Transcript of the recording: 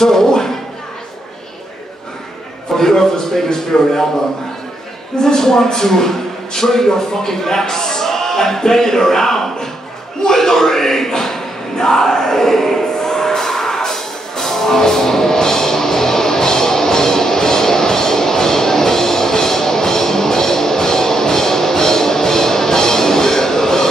So, for the Earthless Baby Spirit album, is this one to trade your fucking necks and bend it around?